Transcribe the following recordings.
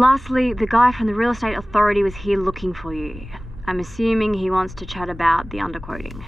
Lastly, the guy from the real estate authority was here looking for you. I'm assuming he wants to chat about the underquoting.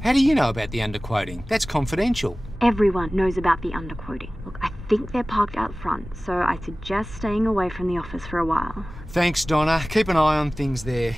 How do you know about the underquoting? That's confidential. Everyone knows about the underquoting. Look, I think they're parked out front, so I suggest staying away from the office for a while. Thanks, Donna. Keep an eye on things there.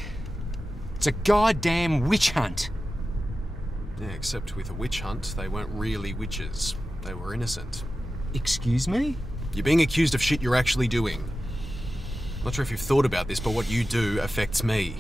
It's a goddamn witch hunt. Yeah, except with a witch hunt, they weren't really witches. They were innocent. Excuse me? You're being accused of shit you're actually doing. Not sure if you've thought about this, but what you do affects me.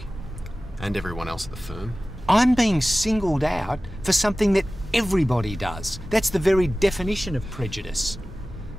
And everyone else at the firm. I'm being singled out for something that everybody does. That's the very definition of prejudice.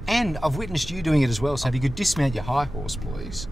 And I've witnessed you doing it as well, so if you could dismount your high horse, please.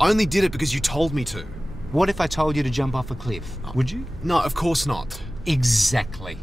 I only did it because you told me to. What if I told you to jump off a cliff? Oh. Would you? No, of course not. Exactly.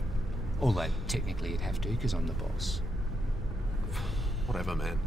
Although, technically, you'd have to, because I'm the boss. Whatever, man.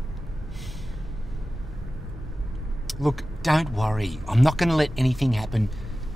Look, don't worry. I'm not going to let anything happen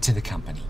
to the company.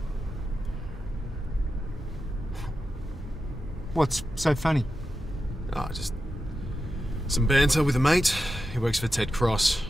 What's so funny? Ah, just some banter with a mate. He works for Ted Cross.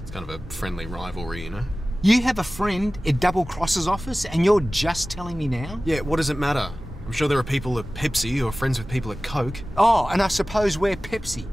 It's kind of a friendly rivalry, you know? You have a friend at Double Cross's office and you're just telling me now? Yeah, what does it matter? I'm sure there are people at Pepsi who are friends with people at Coke. Oh, and I suppose we're Pepsi.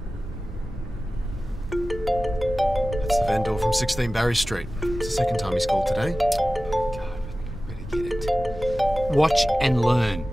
That's the vendor from 16 Barry Street. It's the second time he's called today. God, better get it. Watch and learn.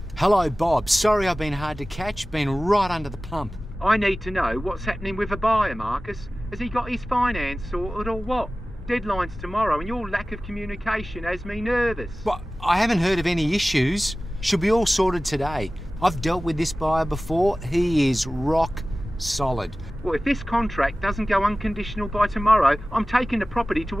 Hello, Bob. Sorry I've been hard to catch. Been right under the pump. I need to know what's happening with the buyer, Marcus. Has he got his finance sorted or what? Deadline's tomorrow and your lack of communication has me nervous. Well, I haven't heard of any issues. Should be all sorted today. I've dealt with this buyer before. He is rock solid. Well, if this contract doesn't go unconditional by tomorrow, I'm taking the property to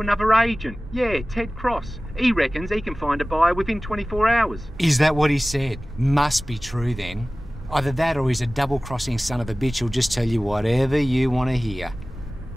another agent. Yeah, Ted Cross. He reckons he can find a buyer within 24 hours. Is that what he said? Must be true then. Either that or he's a double crossing son of a bitch who'll just tell you whatever you want to hear.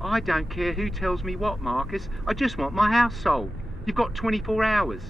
I don't care who tells me what, Marcus. I just want my house sold. You've got 24 hours.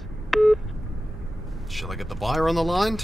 Shall I get the buyer on the line?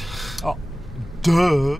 Oh, duh.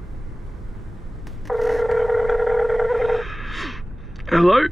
Hello?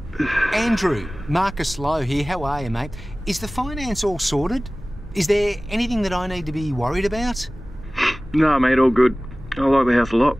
Andrew, Marcus Lowe here. How are you, mate? Is the finance all sorted? Is there anything that I need to be worried about? No, mate, all good. I like the house a lot.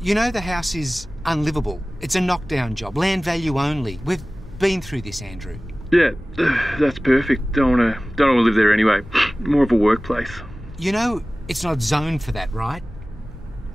You know the house is unlivable. It's a knockdown job, land value only. We've been through this, Andrew. Yeah, that's perfect. Don't want to don't want to live there anyway. More of a workplace. You know it's not zoned for that, right?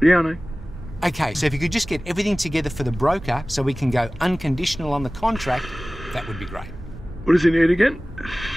Yeah, I know. Okay, so if you could just get everything together for the broker so we can go unconditional on the contract, that would be great. What does he need again?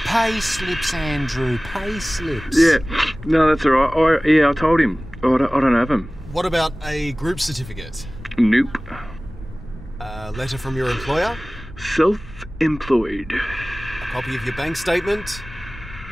Pay slips, Andrew. Pay slips. Yeah, no, that's all right. I, yeah, I told him. Oh, I don't, I don't have them. What about a group certificate? Nope. A letter from your employer? Self-employed. A copy of your bank statement?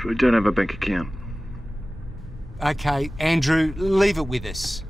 I don't have a bank account. Okay, Andrew, leave it with us.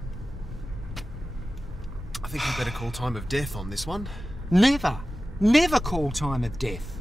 I think you better call time of death on this one. Never, never call time of death.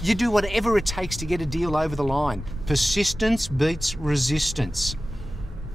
You do whatever it takes to get a deal over the line. Persistence beats resistance.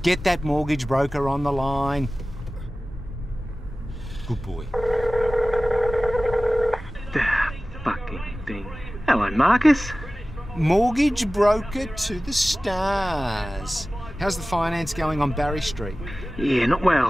Get that mortgage broker on the line. Good boy. The fucking thing. Hello, Marcus. Mortgage broker to the stars. How's the finance going on Barry Street? Yeah, not well.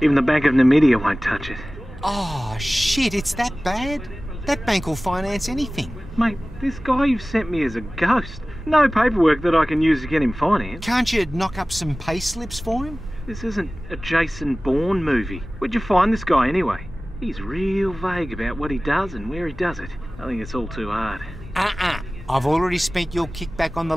Even the Bank of Namibia won't touch it. Oh, shit, it's that bad? That bank will finance anything. Mate, this guy you've sent me is a ghost. No paperwork that I can use to get him financed. Can't you knock up some pay slips for him? This isn't a Jason Bourne movie. Where'd you find this guy anyway? He's real vague about what he does and where he does it. I think it's all too hard. Uh-uh. I've already spent your kickback on the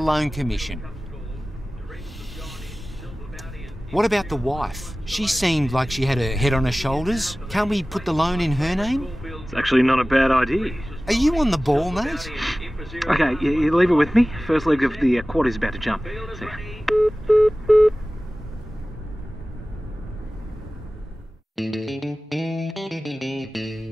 loan commission. What about the wife? She seemed like she had her head on her shoulders. Can't we put the loan in her name? It's actually not a bad idea. Are you on the ball, mate? Okay, you, you leave it with me. First leg of the uh, quad is about to jump. See ya.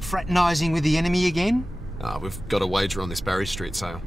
Fraternising with the enemy again? Ah, we've got a wager on this Barry Street sale.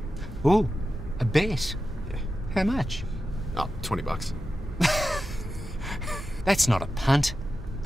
Ooh, a bet. Yeah. How much? Oh, 20 bucks. That's not a punt.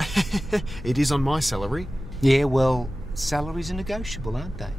it is on my salary. Yeah, well, salaries are negotiable, aren't they?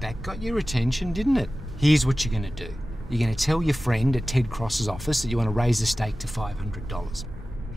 That got your attention, didn't it? Here's what you're going to do. You're going to tell your friend at Ted Cross's office that you want to raise the stake to $500.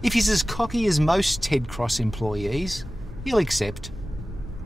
If he's as cocky as most Ted Cross employees, he'll accept.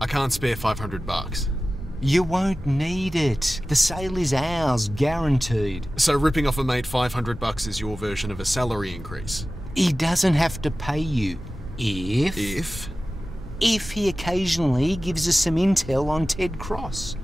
I can't spare 500 bucks. You won't need it. The sale is ours, guaranteed. So ripping off a mate 500 bucks is your version of a salary increase. He doesn't have to pay you if If if he occasionally gives us some intel on Ted Cross,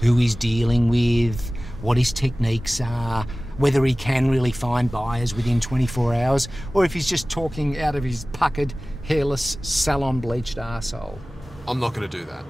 who he's dealing with, what his techniques are, whether he can really find buyers within 24 hours, or if he's just talking out of his puckered, hairless, salon bleached arsehole. I'm not going to do that.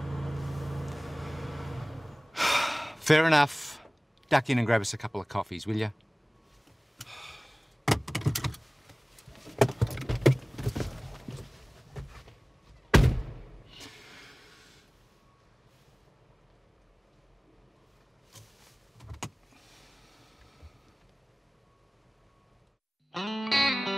Fair enough. Duck in and grab us a couple of coffees, will you?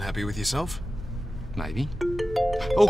Looking happy with yourself? Maybe. Oh!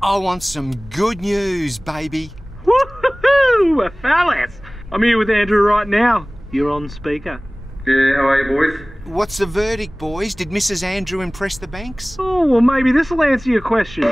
I want some good news, baby. Woohoo! Fellas! I'm here with Andrew right now. You're on speaker. Yeah, how are you, boys? What's the verdict, boys? Did Mrs. Andrew impress the banks? Oh, well, maybe this will answer your question.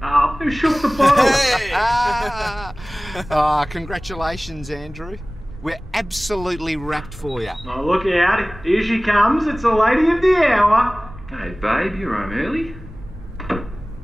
Ah, who shook the bottle? ah, Ah, congratulations, Andrew. We're absolutely wrapped for you. oh, look out. Here she comes. It's the lady of the hour. Hey, babe, you're home early?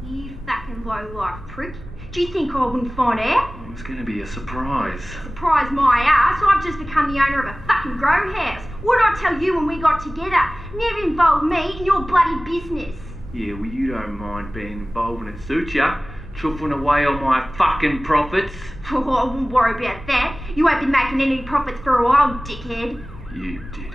You fucking low life prick. Do you think I wouldn't find out? It's gonna be a surprise. Surprise my ass, I've just become the owner of a fucking grow house. What did I tell you when we got together? Never involve me in your bloody business. Yeah, well, you don't mind being involved when it suits ya. Chuffing away on my fucking profits. Oh, I wouldn't worry about that. You won't be making any profits for a while, dickhead. You did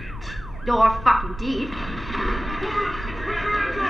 it. No, I fucking did.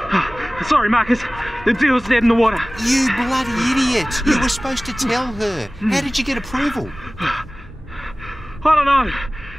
Sorry, Marcus. The deal's dead in the water. You bloody idiot! You were supposed to tell her. How did you get approval? I don't know.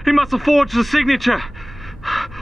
He must have forged the signature.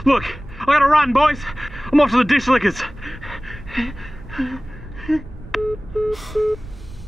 Look, I gotta run, boys. I'm off to the dish lickers.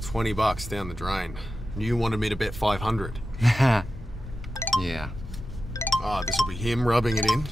20 bucks down the drain. You wanted me to bet 500. yeah. Ah, this will be him rubbing it in.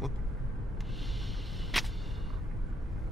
What?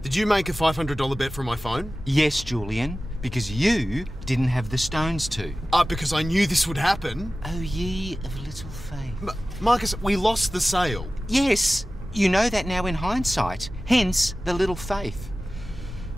Did you make a $500 bet from my phone? Yes, Julian, because you didn't have the stones to. Ah, because I knew this would happen. Oh, ye of little faith. M- Marcus, we lost the sale. Yes, you know that now in hindsight. Hence the little faith.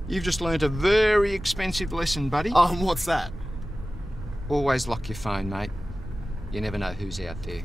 You've just learnt a very expensive lesson, buddy. Um, what's that? Always lock your phone, mate. You never know who's out there.